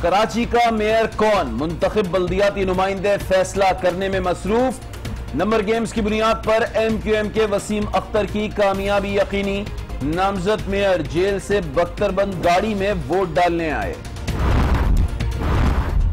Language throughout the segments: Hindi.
कराची का मेयर कौन? मुंतखब बल्दियाती नुमाइंदे फैसला करने में मसरूफ। नंबर गेम्स की बुनियाद पर एम क्यू एम के वसीम अख्तर की कामयाबी यकीनी। नामजद मेयर जेल से बख्तरबंद गाड़ी में वोट डालने आए।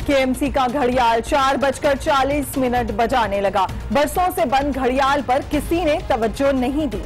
केएमसी का घड़ियाल चार बजकर चालीस मिनट बजाने लगा। बरसों से बंद घड़ियाल पर किसी ने तवज्जो नहीं दी।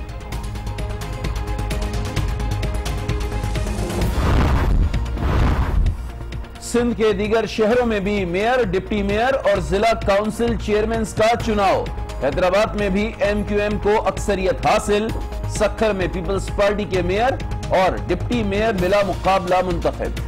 सिंध के दीगर शहरों में भी मेयर, डिप्टी मेयर और जिला काउंसिल चेयरमैन का चुनाव। हैदराबाद में भी एम क्यू एम को अक्सरियत हासिल, सखर में पीपल्स पार्टी के मेयर और डिप्टी मेयर मिला मुकाबला मुंतखब।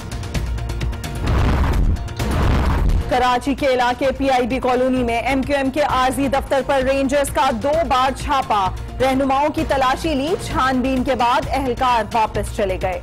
कराची के इलाके पीआईबी कॉलोनी में एमक्यूएम के आरजी दफ्तर पर रेंजर्स का दो बार छापा। रहनुमाओं की तलाशी ली, छानबीन के बाद एहलकार वापस चले गए।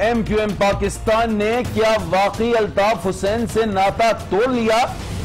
एम क्यू एम पाकिस्तान ने क्या वाकई अल्ताफ हुसैन से नाता तोड़ लिया?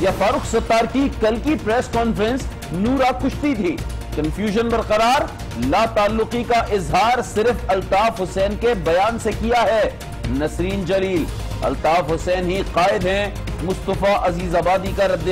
या फारूक सत्तार की कल की प्रेस कॉन्फ्रेंस नूरा कुश्ती थी? कंफ्यूजन बरकरार ला ताल्लुकी का इजहार सिर्फ़ अल्ताफ हुसैन के बयान से किया है। नसरीन जलील, अल्ताफ हुसैन ही कायद हैं, मुस्तफ़ा अज़ीज़ आबादी का रद्द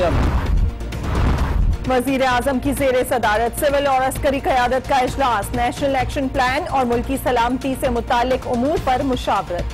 वज़ीर आज़म की जेर सदारत सिविल और अस्करी क्यादत का अजलास नेशनल एक्शन प्लान और मुल्की सलामती से मुतालिक अमूर पर मुशावरत।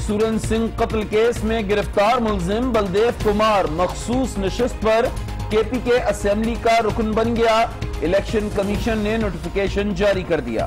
सुरन सिंह कत्ल केस में गिरफ़्तार मुलजिम बलदेव कुमार, मखसूस नशस्त पर केपी के असेंबली का रुकन बन गया। इलेक्शन कमीशन ने नोटिफिकेशन जारी कर दिया।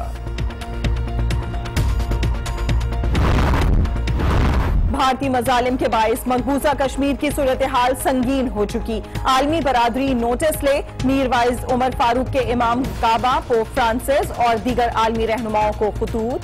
भारतीय मजालिम के बायस मकबूजा कश्मीर की सूरत हाल संगीन हो चुकी। आलमी बरादरी नोटिस ले मीर वाइज उमर फारूक के इमाम काबा, पोप फ्रांसिस और दीगर आलमी रहनुमाओं को खतूत।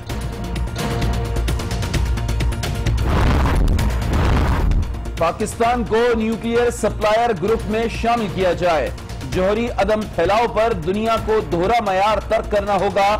पाकिस्तान को न्यूक्लियर सप्लायर ग्रुप में शामिल किया जाए। जोहरी अदम फैलाव पर दुनिया को दोहरा मैार तर्क करना होगा।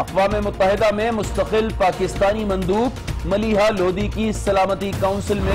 अकवा मुतहदा में मुस्तकिल पाकिस्तानी मंदूक मलिहा लोधी की सलामती काउंसिल में